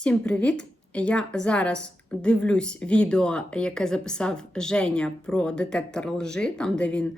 Всім привіт! Я зараз дивлюсь відео, яке записав Женя про детектор лжи, там де він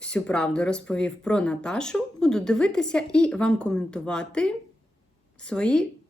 всю правду розповів про Наташу. Буду дивитися і вам коментувати свої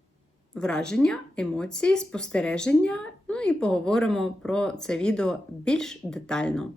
враження, емоції, спостереження. Ну і поговоримо про це відео більш детально.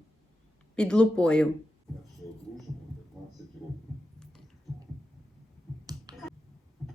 Під лупою. Що одружено 15 років.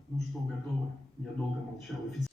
Ну что, готово? Я долго молчал. Офицер.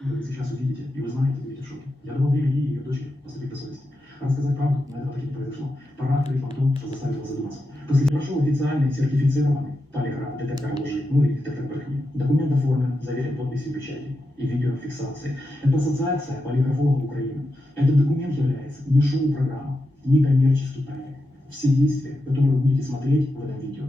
Вы сейчас увидите, и вы знаете, будете в шоке. Я давал время ей и ее дочке поступить по совести. Рассказать правду, но этого так и не произошло. Пора открыть вам то, что заставило задуматься. После прошел официальный, сертифицированный полиграф детектор лжи, ну или детектор брехни. Документ оформлен, заверен подписью печати и видеофиксацией. Это ассоциация полиграфологов Украины. Этот документ является не шоу-программа, не коммерческий проект. Все действия, которые вы будете смотреть в этом видео,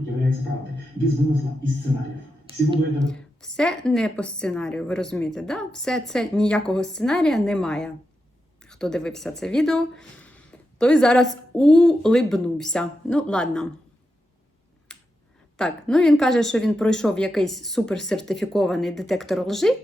являются правдой, без вымысла и сценариев. Всего этого Все не по сценарію, ви розумієте, да? Все це ніякого сценарія немає. Хто дивився це відео, той зараз улибнувся. Ну, ладно. Так, ну він каже, що він пройшов якийсь суперсертифікований детектор лжи.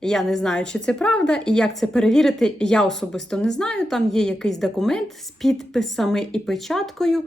Я не знаю, чи це правда, і як це перевірити, я особисто не знаю. Там є якийсь документ з підписами і печаткою.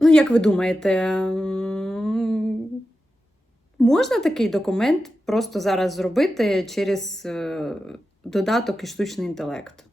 Ну, як ви думаєте, можна такий документ просто зараз зробити через е, додаток і штучний інтелект?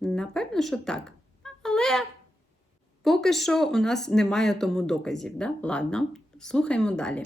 Напевно, що так. Але поки що у нас немає тому доказів. Да? Ладно, слухаємо далі.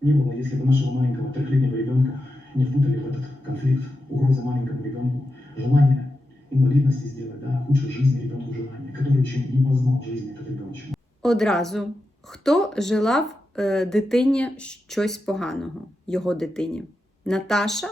не было, если бы нашего маленького трехлетнего ребенка не впутали в этот конфликт, угрозы маленькому ребенку, желание инвалидности сделать, да, худшей жизни ребенку желание, который еще не познал жизни этот ребеночек. Одразу, хто желав е, дитині щось поганого, його дитині? Наташа?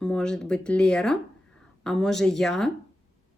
Може бути Лера, а може я?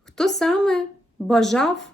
Хто саме бажав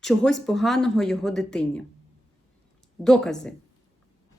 чогось поганого його дитині? Докази.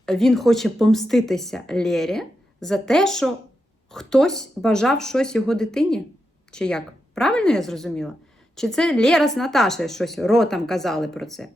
Він хоче помститися Лері за те, що хтось бажав щось його дитині? Чи як? Правильно я зрозуміла? Чи це Лера з Наташею щось ротом казали про це?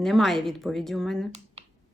Немає відповіді у мене.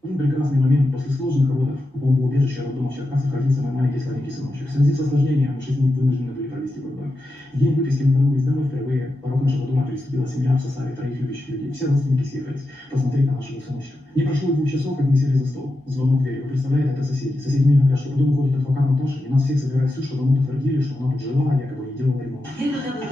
В один прекрасный момент после сложных родов в бомбоубежище роддома в Черкасах родился мой маленький слабенький сыночек. В связи с осложнением мы шесть дней вынуждены были провести в роддоме. В день выписки мы вернулись домой впервые. Порог нашего дома переступила семья в составе троих любящих людей. Все родственники съехались посмотреть на нашего сыночка. Не прошло и двух часов, как мы сели за стол. Звонок в дверь. Вы представляете, это соседи. Соседи мне говорят, что по дому ходит адвокат Наташи, и нас всех собирает в суд, чтобы мы подтвердили, что она тут жила, а якобы не делала ремонт. Я до тебе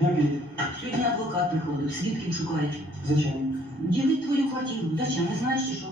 Так ведь? сьогодні адвокат приходив, свідків шукають. Зачем? Ділить твою квартиру. Зачем? Не знаєш чи що?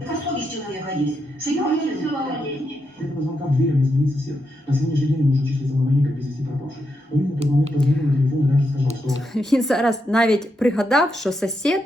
Яка совість чоловіка є? Що й квартиру забирає? Этого звонка в дверь звонит сосед. На сегодняшний день уже числится на войне как без вести пропавший. Он мне на тот момент позвонил на телефон и даже сказал, что Він зараз навіть пригадав, що сусід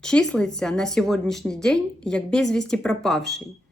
числиться на сьогоднішній день як безвісті пропавший.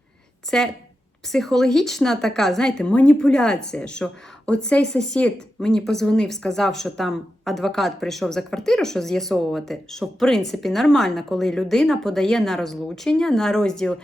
Це психологічна така, знаєте, маніпуляція, що оцей сусід мені позвонив, сказав, що там адвокат прийшов за квартиру, що з'ясовувати, що в принципі нормально, коли людина подає на розлучення, на розділ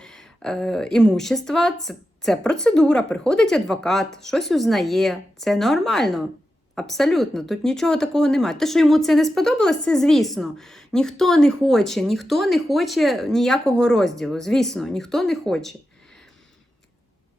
е, імущества. Це, це процедура, приходить адвокат, щось узнає. Це нормально. Абсолютно, тут нічого такого немає. Те, що йому це не сподобалось, це звісно. Ніхто не хоче, ніхто не хоче ніякого розділу. Звісно, ніхто не хоче.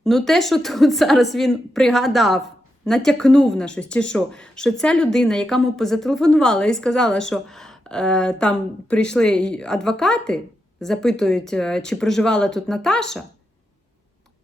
Ну, те, що тут зараз він пригадав, натякнув на щось, чи що, що ця людина, яка йому позателефонувала і сказала, що е, там прийшли адвокати, запитують, е, чи проживала тут Наташа,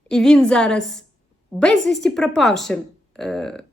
і він зараз безвісті пропавшим. Е,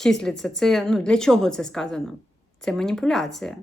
числиться. Це, ну, для чого це сказано? Це маніпуляція.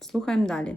Слухаємо далі.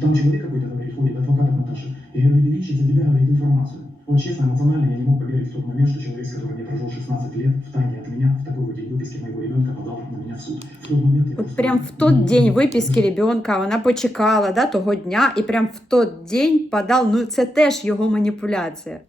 там человек какой-то говорит, ходит, адвокат Наташи. Я говорю, Ильич, за информацию. Вот честно, эмоционально я не мог поверить в тот момент, что человек, с которым я прожил 16 лет, в тайне от меня, в такой вот день выписки моего ребенка подал на меня в суд. В тот момент я От просто- прям в тот день виписки ребенка вона почекала да, того дня, і прям в тот день подав. Ну, це теж його маніпуляція.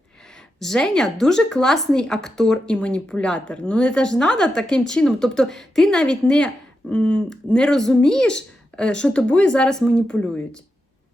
Женя дуже класний актор і маніпулятор. Ну, це ж треба таким чином. Тобто, ти навіть не, м, не розумієш, е, що тобою зараз маніпулюють.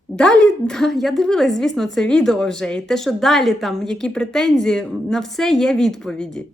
Далі, да, я дивилась, звісно, це відео вже. І те, що далі там, які претензії, на все є відповіді.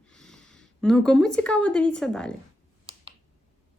Ну, кому цікаво, дивіться далі.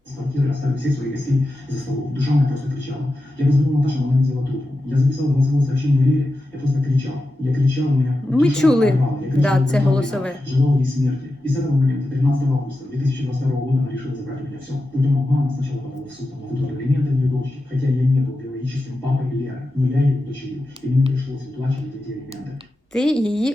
Квартиры оставили всех своих гостей за столом. Душа моя просто кричала. Я позвонил Наташе, она не взяла трубку. Я записал голосовое сообщение Лере, я просто кричал. Я кричал, у меня Ми чули. Да, це «Мама, голосове. Желал ей смерти. И с этого момента, 13 августа 2022 года, она решила забрать у меня все. Путем обмана сначала подала в суд на выплату алиментов и дочки, хотя я не был первым биологическим папой Леры, но я ее удочерил, и мне пришлось выплачивать эти алименты. Ти її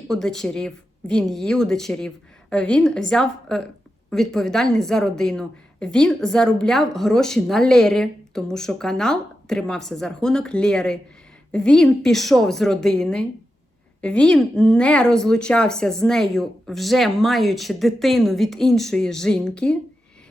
удочерів, він її удочерів. Е, Він взяв е, відповідальність за родину. Він заробляв гроші на Лері, тому що канал тримався за рахунок Лєри. Він пішов з родини, він не розлучався з нею, вже маючи дитину від іншої жінки.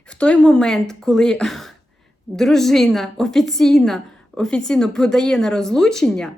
В той момент, коли дружина офіційно, офіційно подає на розлучення,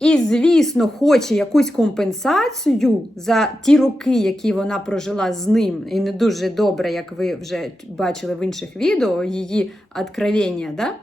і, звісно, хоче якусь компенсацію за ті роки, які вона прожила з ним, і не дуже добре, як ви вже бачили в інших відео, її откровення, да?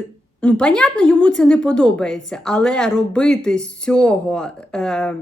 Е, Ну, понятно, йому це не подобається, але робити з цього е,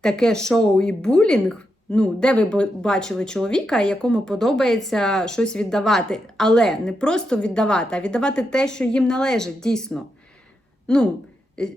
таке шоу і булінг. Ну, де ви бачили чоловіка, якому подобається щось віддавати, але не просто віддавати, а віддавати те, що їм належить, дійсно. Ну, е,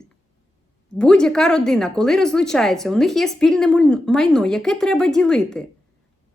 будь-яка родина, коли розлучається, у них є спільне майно, яке треба ділити.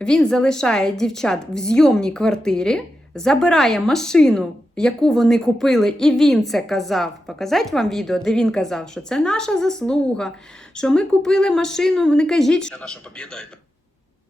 Він залишає дівчат в зйомній квартирі, забирає машину, яку вони купили, і він це казав. Показати вам відео, де він казав, що це наша заслуга, що ми купили машину, не кажіть, що Общая наша победа это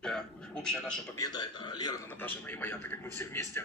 э, общая наша победа это Лерина, Наташина и моя, так как мы все вместе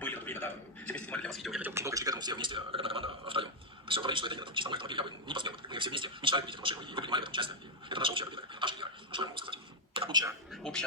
были на то время, да, все вместе снимали для вас видео. Я хотел очень долго прийти к этому все вместе, как одна команда втроем. Все говорить, что это именно там, чисто мой автомобиль, я бы не посмел, так как мы все вместе мечтали купить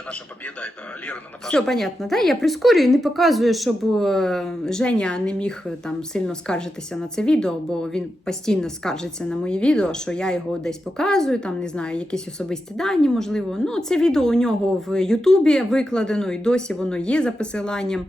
наша победа это Лерина, Наташа. Все понятно, да? Я прискорюю і не показую, щоб е, Женя не міг е, там сильно скаржитися на це відео, бо він постійно скаржиться на мої відео, що я його десь показую, там не знаю, якісь особисті дані, можливо. Ну, це відео у нього в Ютубі викладено, і досі воно є за посиланням.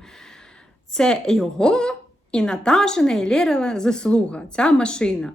Це його і Наташина, і Лєрела заслуга, ця машина.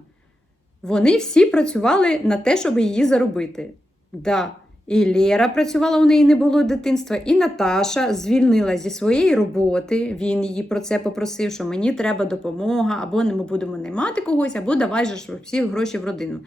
Вони всі працювали на те, щоб її заробити. Да. І Лера працювала, у неї не було дитинства, і Наташа звільнила зі своєї роботи. Він її про це попросив, що мені треба допомога, або ми будемо наймати когось, або давай же всі гроші в родину.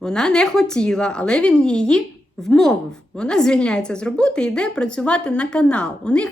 Вона не хотіла, але він її вмовив. Вона звільняється з роботи і йде працювати на канал. У них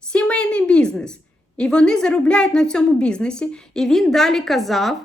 сімейний бізнес. І вони заробляють на цьому бізнесі. І він далі казав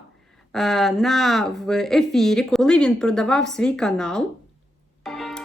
е, на, в ефірі, коли він продавав свій канал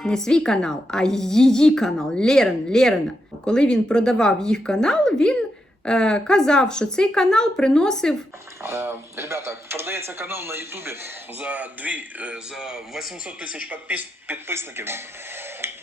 не свій канал, а її канал, Лерен, Лерена. Коли він продавав їх канал, він е, казав, що цей канал приносив Э, Ребята, продається канал на Ютубі за дві, е, за 800 тисяч підпис, підписників.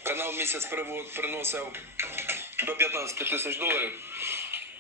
Канал місяць перевод приносив до 15 тисяч доларів.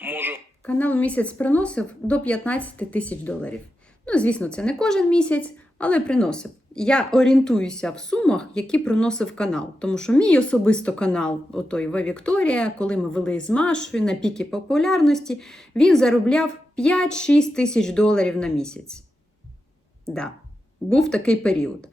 Можу канал місяць приносив до 15 тисяч доларів. Ну, звісно, це не кожен місяць, але приносив. Я орієнтуюся в сумах, які приносив канал. Тому що мій особисто канал, отой В Вікторія, коли ми вели з Машою на піки популярності, він заробляв 5-6 тисяч доларів на місяць. Да, був такий період.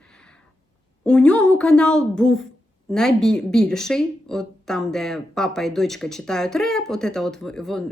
У нього канал був найбільший, от там, де папа і дочка читають реп, от це от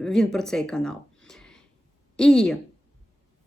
він про цей канал. І,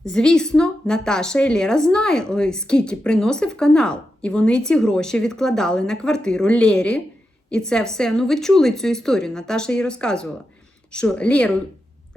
звісно, Наташа і Лера знали, скільки приносив канал. І вони ці гроші відкладали на квартиру Лері. І це все, ну ви чули цю історію, Наташа їй розказувала, що Леру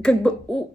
как би, у,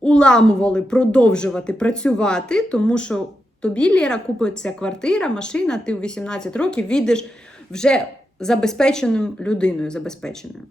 уламували продовжувати працювати, тому що тобі Лера купиться квартира, машина, ти у 18 років відеш вже забезпеченою людиною. забезпеченою.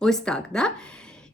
Ось так, да?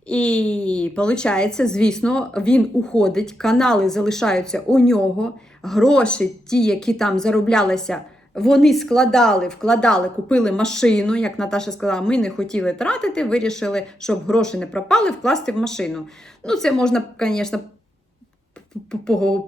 І виходить, звісно, він уходить, канали залишаються у нього, гроші, ті, які там зароблялися, вони складали, вкладали, купили машину. Як Наташа сказала, ми не хотіли тратити, вирішили, щоб гроші не пропали, вкласти в машину. Ну, це можна, звісно,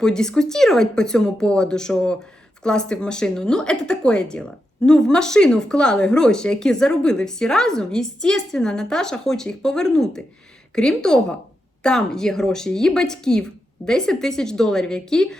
подискутувати по цьому поводу, що вкласти в машину. Ну, це таке діло. Ну, в машину вклали гроші, які заробили всі разом. Естественно, Наташа хоче їх повернути. Крім того, там є гроші її батьків 10 тисяч доларів, які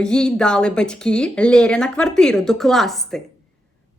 їй дали батьки Лері на квартиру докласти.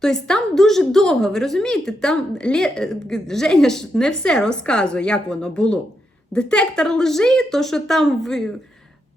Тобто там дуже довго, ви розумієте, там Лє... Женя ж не все розказує, як воно було. Детектор лжи, то що там в...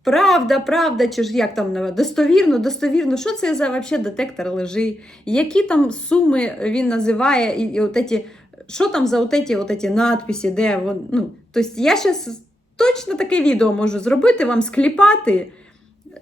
Правда, правда, чи ж як там на- достовірно, достовірно, що це за вообще детектор лжи? Які там суми він називає, і, і от эти, що там за от эти, от эти надписи, де вон, ну, тобто я зараз точно таке відео можу зробити, вам скліпати,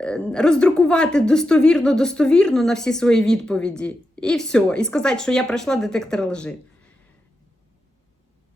е, роздрукувати достовірно, достовірно на всі свої відповіді. І все. І сказати, що я пройшла детектор лжи.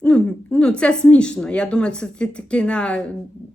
Ну, ну, це смішно. Я думаю, це ті- таки на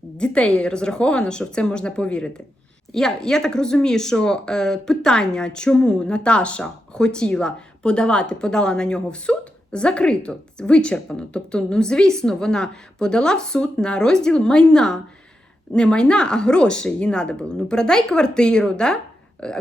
дітей розраховано, що в це можна повірити. Я, я так розумію, що е, питання, чому Наташа хотіла подавати, подала на нього в суд, закрито, вичерпано. Тобто, ну, звісно, вона подала в суд на розділ майна. Не майна, а грошей їй треба було. Ну, продай квартиру, да?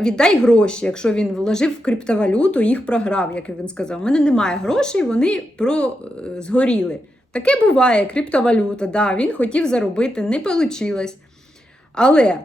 Віддай гроші. Якщо він вложив в криптовалюту, їх програв, як він сказав. У мене немає грошей, вони про, е, згоріли. Таке буває, криптовалюта, да, він хотів заробити, не вийшло. Але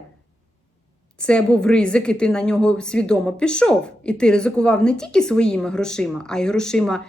це був ризик, і ти на нього свідомо пішов. І ти ризикував не тільки своїми грошима, а й грошима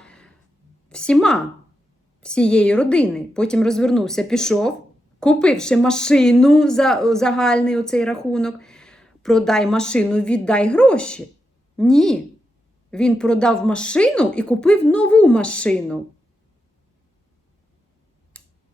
всіма, всієї родини. Потім розвернувся, пішов, купивши машину за загальний оцей рахунок. Продай машину, віддай гроші. Ні. Він продав машину і купив нову машину.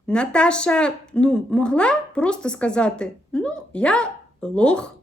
Наташа ну, могла просто сказати: ну, я лох,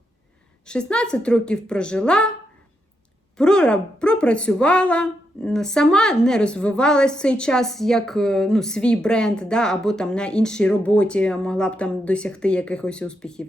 16 років прожила, пропрацювала, сама не розвивалась в цей час як е, ну, свій бренд, да, або там на іншій роботі могла б там досягти якихось успіхів.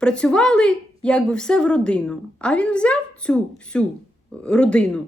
Працювали якби все в родину. А він взяв цю всю родину.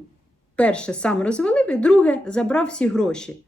Перше, сам розвалив, і друге забрав всі гроші.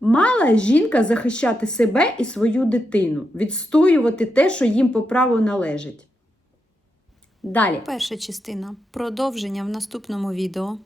Мала жінка захищати себе і свою дитину, відстоювати те, що їм по праву належить. Далі. Перша частина. Продовження в наступному відео.